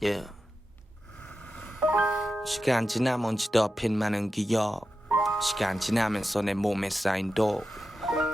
Yeah. 시간 지나면 지덮인 많은 기억 시간 지나면서 내 몸에 쌓인 독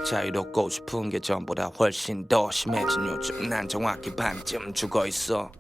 자유롭고 싶은 게 전보다 훨씬 더 심해진 요즘. 난 정확히 반쯤 죽어 있어.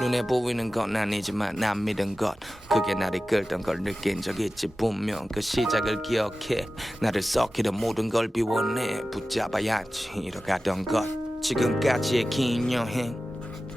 눈에 보이는 건 아니지만 난 믿은 것. 그게 나를 끌던 걸 느낀 적 있지 분명. 그 시작을 기억해. 나를 썩히던 모든 걸 비워내. 붙잡아야지 잃어가던 것. 지금까지의 긴 여행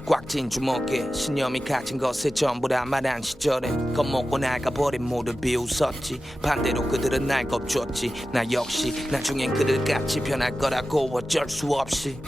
꽉 찐 주먹에 신념이 갇힌 것에 전부 다 말한 시절에 겁먹고 나가버린 모두 비웃었지. 반대로 그들은 날 겁줬지. 나 역시 나중엔 그들같이 변할 거라고 어쩔 수 없이.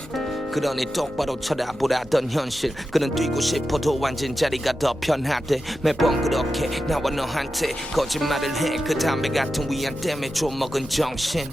그러니 똑바로 쳐다보라던 현실. 그는 뛰고 싶어도 앉은 자리가 더 편하대. 매번 그렇게 나와 너한테 거짓말을 해. 그 담배 같은 위안 때문에 좀 먹은 정신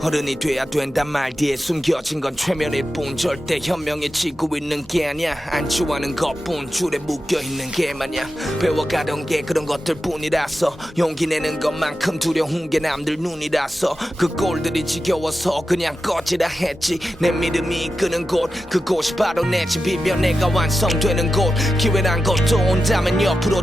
어른이 돼야 된단 말 뒤에 숨겨진 건 최면일 뿐. 절대 현명해지고 있는 게 아니야. 안주하는 것뿐. 줄에 묶여있는 게 마냥. 배워가던 게 그런 것들 뿐이라서. 용기 내는 것만큼 두려운 게 남들 눈이라서. 그 꼴들이 지겨워서 그냥 꺼지라 했지. 내 믿음이 이끄는 곳. 그곳이 바로 내 집이며 내가 완성되는 곳. 기회란 것도 온다면 옆으로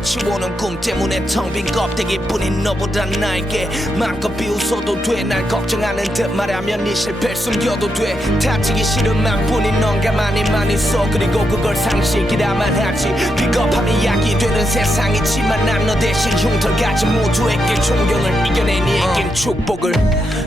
치워놓은 꿈 때문에 텅 빈 껍데기뿐인 너보다 나에게 마음껏 비웃어도 돼. 날 걱정하는 듯 말하면 네 실패를 숨겨도 돼. 다치기 싫은 맘뿐인 넌 가만히 만 있어 그리고 그걸 상식이라만 하지. 비겁함이 약이 되는 세상이지만 난 너 대신 흉터 가진 모두에게 존경을 이에겐 축복을.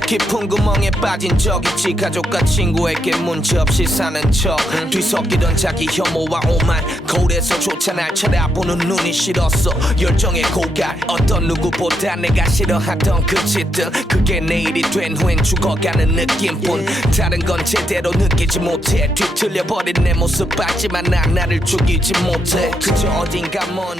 깊은 구멍에 빠진 적 있지. 가족과 친구에게 문제 없이 사는 척. 뒤섞이던 자기 혐오와 오만. 거울에서조차 날 쳐다보는 눈이 싫었어. 열정의 고갈. 어떤 누구보다 내가 싫어하던 그 짓들. 그게 내일이 된 후엔 죽어가는 느낌뿐. 다른 건 제대로 느끼지 못해. 뒤틀려버린 내 모습 봤지만 난 나를 죽이지 못해. 그저 어딘가 먼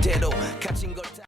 데로 가진 걸 다-